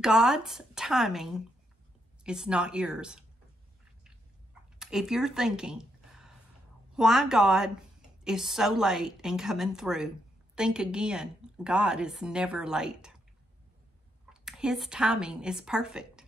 God's timing is not yours. If you're thinking, why God is so late in coming through, think again. God is never late. His timing is perfect.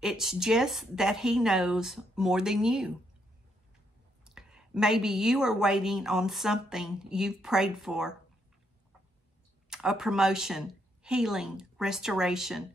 It's just that He knows more than you. Maybe you are waiting on something you've prayed for a promotion, healing, restoration,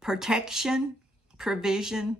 protection, provision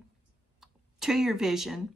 to your vision,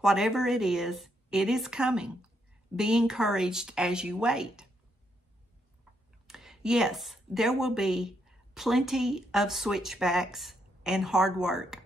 whatever it is, it is coming. Be encouraged as you wait. Yes, there will be plenty of switchbacks and hard work.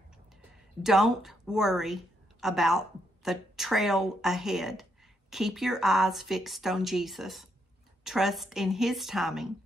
Don't worry about the trail ahead. Keep your eyes fixed on Jesus. Trust in His timing.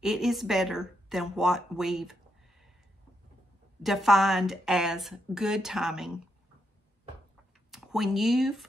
It is better than what we've defined as good timing. When you've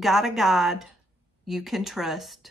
got a God you can trust,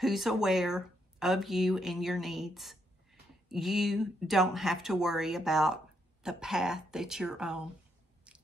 who's aware of you and your needs, you don't have to worry about the path that you're on.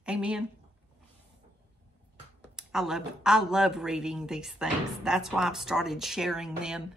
Amen. I love I love reading these things. That's why I've started sharing them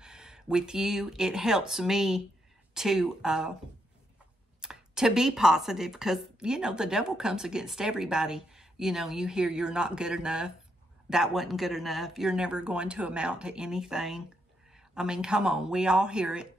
with you. It helps me to uh, to be positive because you know the devil comes against everybody. You know, you hear you're not good enough. That wasn't good enough. You're never going to amount to anything. I mean, come on. We all hear it.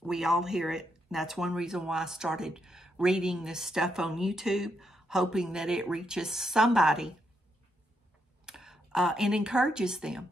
We all hear it. That's one reason why I started reading this stuff on YouTube, hoping that it reaches somebody uh, and encourages them.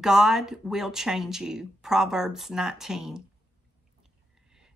God will change you. Proverbs 19.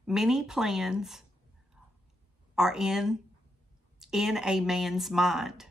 Many plans are in, in a man's mind,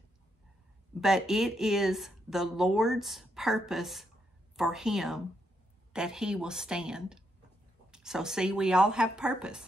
but it is the Lord's purpose for him that he will stand. So, see, we all have purpose.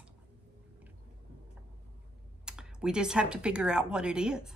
We just have to figure out what it is.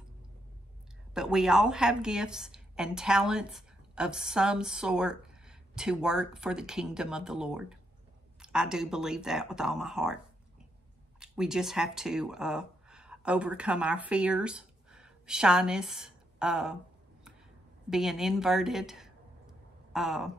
But we all have gifts and talents of some sort to work for the kingdom of the Lord. I do believe that with all my heart. We just have to uh, overcome our fears, shyness, uh, being inverted, uh,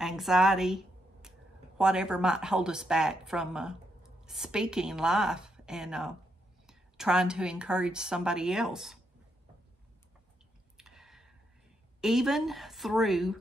anxiety, whatever might hold us back from uh, speaking life and uh, trying to encourage somebody else. Even through,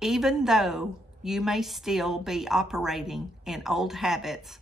even though you may still be operating in old habits,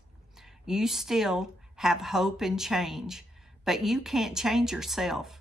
you still have hope and change, but you can't change yourself.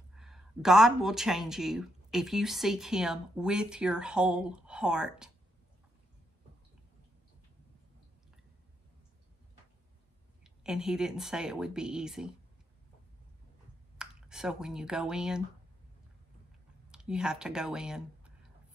God will change you if you seek Him with your whole heart. And he didn't say it would be easy. So when you go in, you have to go in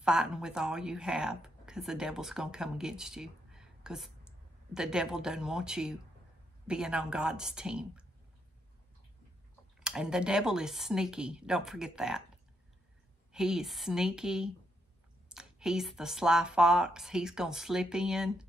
fighting with all you have because the devil's going to come against you because the devil doesn't want you being on God's team. And the devil is sneaky. Don't forget that. He is sneaky. He's the sly fox. He's going to slip in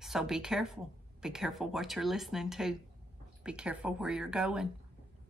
so be careful. Be careful what you're listening to. Be careful where you're going.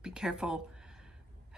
Be careful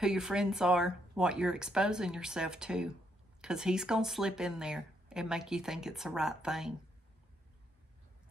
who your friends are, what you're exposing yourself to, because he's going to slip in there and make you think it's the right thing.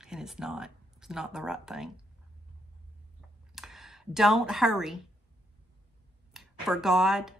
And it's not. It's not the right thing. Don't hurry, for God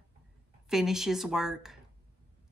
finishes work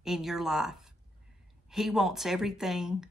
in your life. He wants everything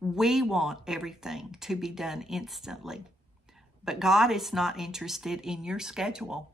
we want everything to be done instantly. But God is not interested in your schedule.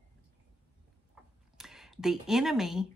The enemy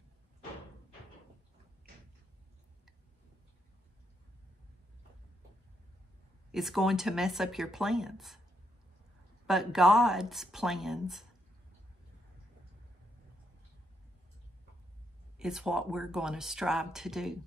is going to mess up your plans. But God's plans is what we're going to strive to do.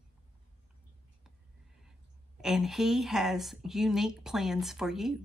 And He has unique plans for you.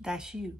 That's you.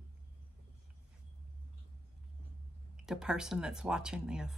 the person that's watching this.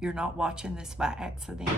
You're not watching this by accident.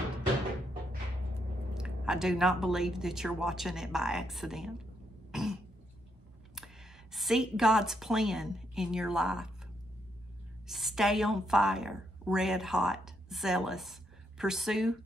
I do not believe that you're watching it by accident. Seek God's plan in your life. Stay on fire, red hot, zealous. Pursue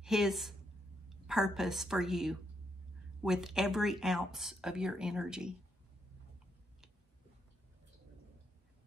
His purpose for you with every ounce of your energy.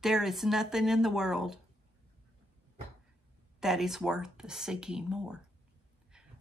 There is nothing in the world that is worth seeking more.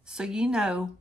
So, you know,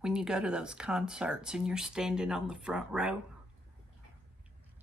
when you go to those concerts and you're standing on the front row,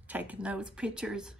taking those pictures,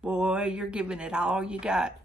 boy, you're giving it all you got.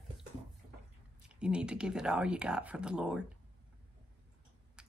You need to give it all you got for the Lord.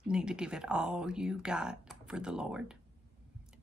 Need to give it all you got for the Lord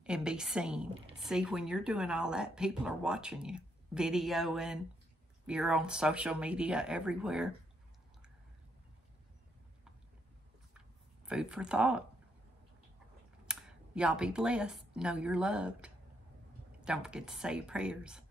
and be seen. See, when you're doing all that, people are watching you, videoing, you're on social media everywhere. Food for thought. Y'all be blessed. Know you're loved. Don't forget to say your prayers.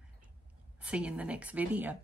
See you in the next video.